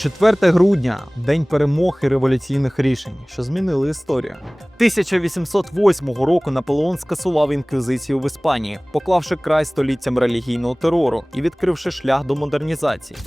4 грудня день перемог і революційних рішень, що змінили історію. 1808 року Наполеон скасував інквізицію в Іспанії, поклавши край століттям релігійного терору і відкривши шлях до модернізації.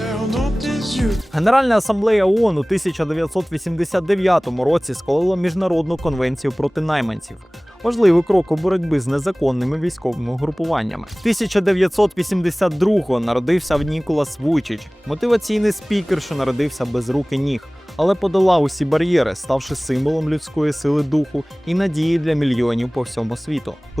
Генеральна асамблея ООН у 1989 році схвалила міжнародну конвенцію проти найманців. Важливий крок у боротьбі з незаконними військовими угрупуваннями. 1982-го народився Ніколас Вуйчич, мотиваційний спікер, що народився без рук і ніг, але подолав усі бар'єри, ставши символом людської сили духу і надії для мільйонів по всьому світу. У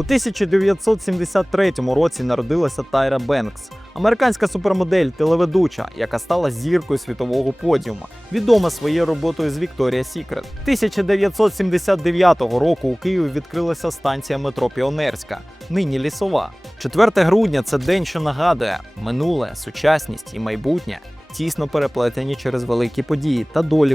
1973 році народилася Тайра Бенкс, американська супермодель, телеведуча, яка стала зіркою світового подіума, відома своєю роботою з Victoria's Secret. 1979 року у Києві відкрилася станція метро Піонерська, нині лісова. 4 грудня це день, що нагадує минуле, сучасність і майбутнє тісно переплетені через великі події та долі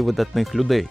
видатних людей.